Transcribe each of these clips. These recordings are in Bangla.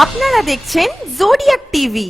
আপনারা দেখছেন জোডিয়াক টিভি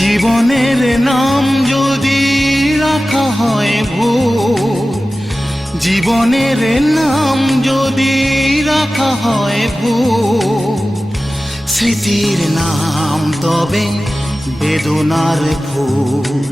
জীবনের নাম যদি রাখা হয় ভুল জীবনের নাম যদি রাখা হয় ভুল। স্মৃতির নাম তবে বেদনার ফুল।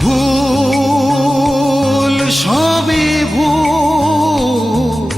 ভুল সবে ভুল।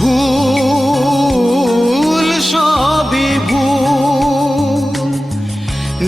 ভুল সবে ভুল।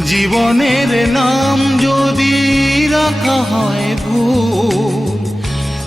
জীবনের নাম যদি রাখা হয় ভুল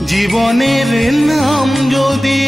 জীবনের নাম যদি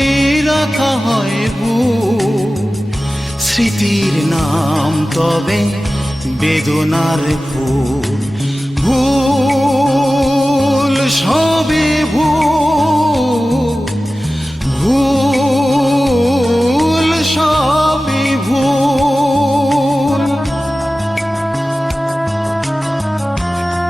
রাখা হয় ভুল স্মৃতির নাম তবে বেদনার ফুল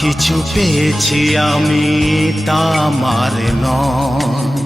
কিছু পেয়েছি আমি তা আমার নয়।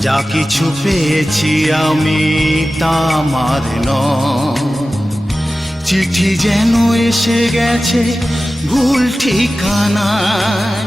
যা কিছু পেয়েছি আমি তা আমার নয়। চিঠি যেন এসে গেছে ভুল ঠিকানায়।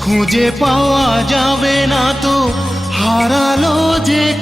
খুঁজে পাওয়া যাবে না তো হারালো যে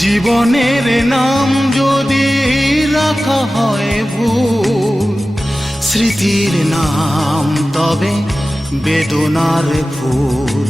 জীবনের নাম যদি রাখা হয় ভুল স্মৃতির নাম তবে বেদনার ফুল।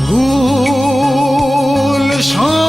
ভুল সবই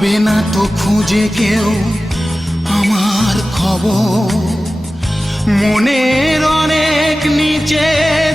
পাবে না তো খুঁজে কেউ আমার খবর। মনের অনেক নিচে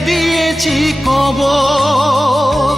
দিয়েছি কবর।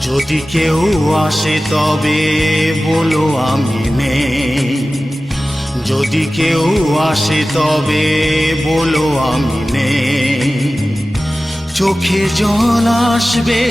যদি কেউ আসে তবে বলো আমি নেই। যদি কেউ আসে তবে বলো আমি নেই। চোখে জল আসবে,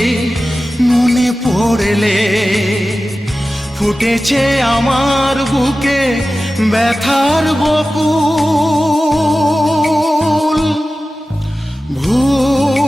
মনে পড়লে ফুটেছে আমার বুকে ব্যথার বকুল। ভুল,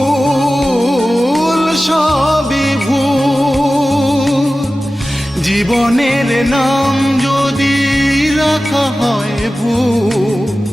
সবই ভুল। জীবনের নাম যদি রাখা হয় ভুল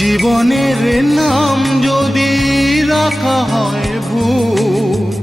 জীবনের নাম যদি রাখা হয় ভূত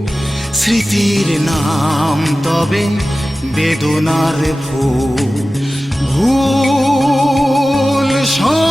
স্মৃতির নাম তবে বেদনার ভূত ভুল সব